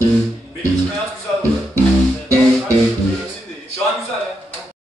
Benim için hayat güzel oldu. Şu an güzel ya.